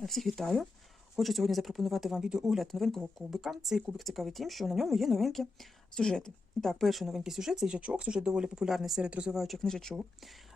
Всіх вітаю! Хочу сьогодні запропонувати вам відеоогляд новенького кубика. Цей кубик цікавий тим, що на ньому є новенькі сюжети. Так, перший новенький сюжет це їжачок. Сюжет доволі популярний серед розвиваючих книжачок.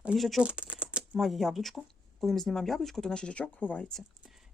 Їжачок має яблучко. Коли ми знімаємо яблучко, то наш їжачок ховається.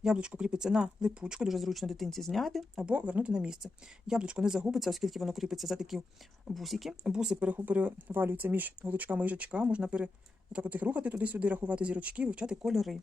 Яблучко кріпиться на липучку, дуже зручно дитинці зняти або вернути на місце. Яблучко не загубиться, оскільки воно кріпиться за такі бусики. Буси перевалюються між голочками їжачка, можна пере... так от їх рухати туди-сюди, рахувати зірочки, вивчати кольори.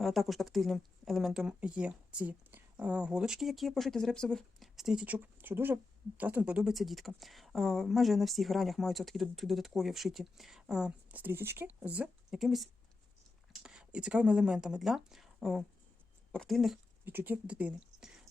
Е, Також тактильним елементом є ці е, голочки, які пошиті з репсових стрічечок, що дуже часто подобається діткам. Е, Майже на всіх гранях маються такі додаткові вшиті стрічечки з якимись цікавими елементами для тактильних відчуттів дитини.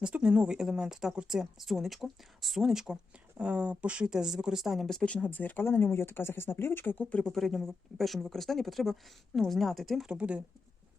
Наступний новий елемент також це сонечко. Сонечко е, пошите з використанням безпечного дзеркала. На ньому є така захисна плівочка, яку при попередньому першому використанні потрібно ну, зняти тим, хто буде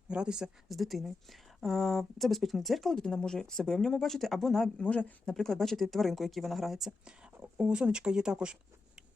гратися з дитиною. Е, Це безпечне дзеркало, дитина може себе в ньому бачити, або на, може, наприклад, бачити тваринку, якій вона грається. У сонечка є також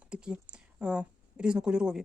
такі е, різнокольорові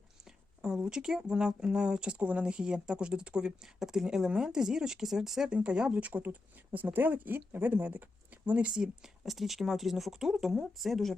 лучики. Вона частково на них є також додаткові тактильні елементи, зірочки, сер- серденька, яблучко, тут метелик і ведмедик. Вони всі стрічки мають різну фактуру, тому це дуже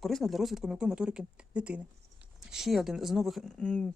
корисно для розвитку мілкої моторики дитини. Ще один з нових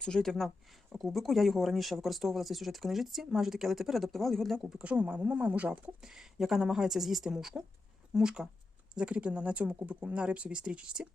сюжетів на кубику. Я його раніше використовувала цей сюжет в книжці, майже такий, але тепер адаптувала його для кубика. Що ми маємо? Ми маємо жабку, яка намагається з'їсти мушку. Мушка закріплена на цьому кубику на репсовій стрічці.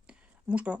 Мушка,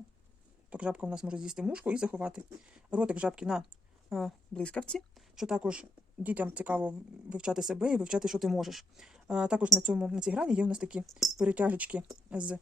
так жабка у нас може з'їсти мушку і заховати ротик жабки на е, блискавці, що також дітям цікаво вивчати себе і вивчати, що ти можеш. Е, також на цьому на цій грані є у нас такі перетяжечки з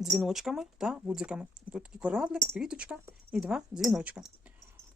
дзвіночками та гудзиками. Тут такий кораблик, квіточка і два дзвіночка.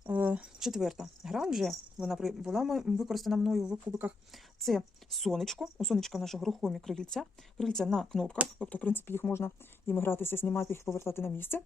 Е, Четверта грань вже вона була використана мною в кубиках. Це сонечко. У сонечка нашого рухомі крильця. Крильця на кнопках, тобто, в принципі, їх можна їм гратися, знімати їх, повертати на місце.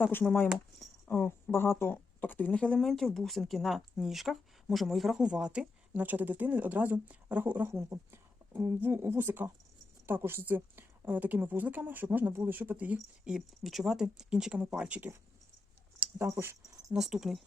Також ми маємо е, багато тактильних елементів, бусинки на ніжках. Можемо їх рахувати, навчати дитини одразу рахунку. Вусика також з е, такими вузликами, щоб можна було щупати їх і відчувати кінчиками пальчиків. Також наступний,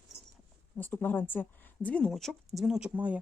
наступна грань це дзвіночок. Дзвіночок має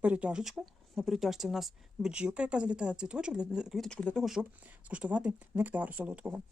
перетяжечку. На перетяжці у нас бджілка, яка залітає в цвіточок для, квіточку для того, щоб скуштувати нектару солодкого.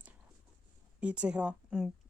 І це гра,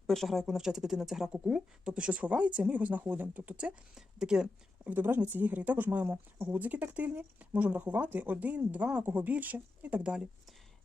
перша гра, яку навчається дитина, це гра куку, тобто щось ховається, і ми його знаходимо. Тобто це таке відображення цієї гри. Також маємо гудзики тактильні, можемо рахувати один, два, кого більше і так далі.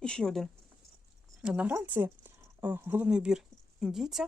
І ще один одна гра це е, головний убір індійця.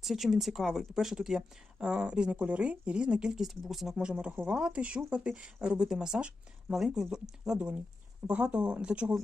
Це чим він цікавий. По-перше, тут є е, різні кольори і різна кількість бусинок. Можемо рахувати, щупати, робити масаж маленької ладоні. Багато для чого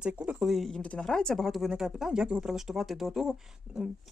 цей кубик, коли їм дитина грається, багато виникає питань, як його прилаштувати до того,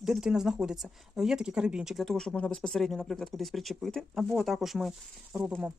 де дитина знаходиться. Е, Є такий карабінчик для того, щоб можна безпосередньо, наприклад, кудись причепити. Або також ми робимо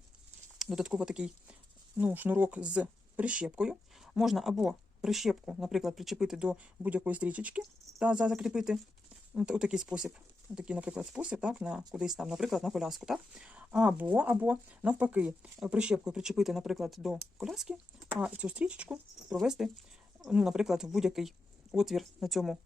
додатково такий ну, шнурок з прищепкою. Можна або прищепку, наприклад, причепити до будь-якої стрічечки та закріпити у такий спосіб, такий, наприклад, спосіб, так, на кудись там, наприклад, на коляску, так? Або, або навпаки, прищепкою причепити, наприклад, до коляски, а цю стрічечку провести, ну, наприклад, в будь-який отвір на цьому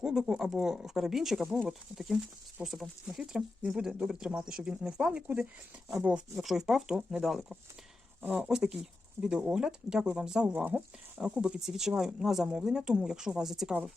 кубику, або в карабінчик, або от таким способом. Нехитрим він буде добре тримати, щоб він не впав нікуди, або якщо і впав, то недалеко. Е, Ось такий відеоогляд. Дякую вам за увагу. Е, Кубики ці відчуваю на замовлення, тому якщо вас зацікавив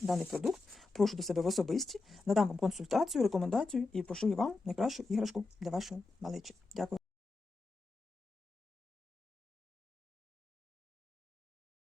даний продукт, прошу до себе в особисті, надам вам консультацію, рекомендацію і пошию вам найкращу іграшку для вашої малечі. Дякую.